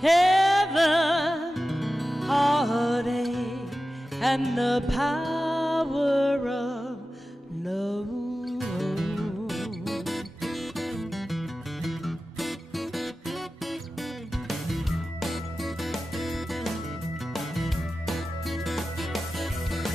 Heaven, heartache, and the power of love.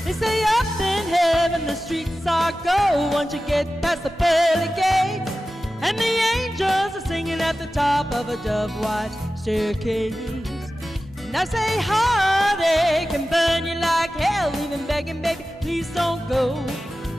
They say up in heaven the streets are gold once you get past the pearly gates. And the angels are singing at the top of a dove white staircase. And I say heartache can burn you like hell, even begging, baby, please don't go.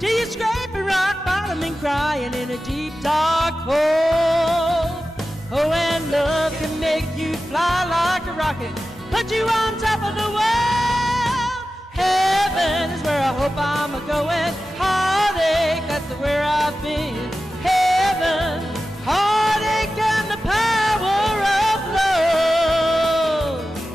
Till you scrape a rock bottom and crying in a deep dark hole. Oh, and love can make you fly like a rocket, put you on top of the world.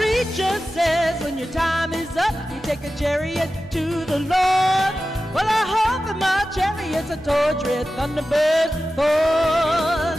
Preacher says when your time is up, you take a chariot to the Lord. Well, I hope that my chariot's a torch red thunderbird Ford.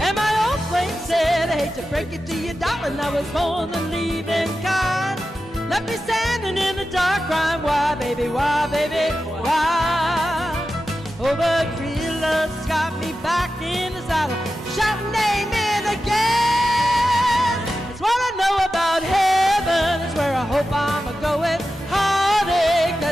And my old flame said, I hate to break it to you, darling, I was born to leave in kind. Left me standing in the dark, crying, why, baby, why, baby, why?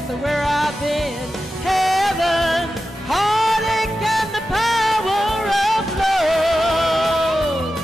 Heartache, that's where I've been. Heaven, heartache, and the power of love.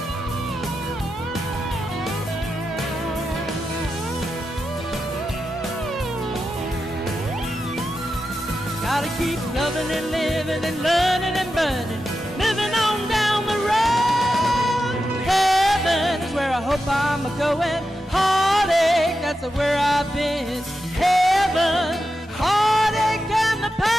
Gotta keep loving and living and learning and burning, moving on down the road. Heaven is where I hope I'm a going. Heartache, that's where I've been. Heaven,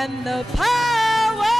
and the power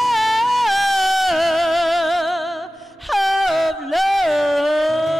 of love.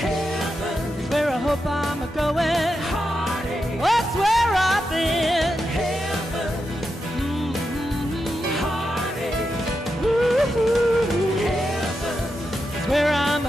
Heaven where I hope I'm going.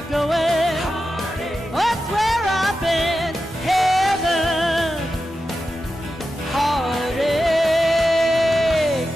I'm where I've been. Heaven.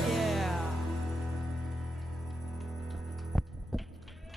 Yeah.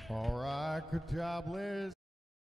All right, good job, Lizz.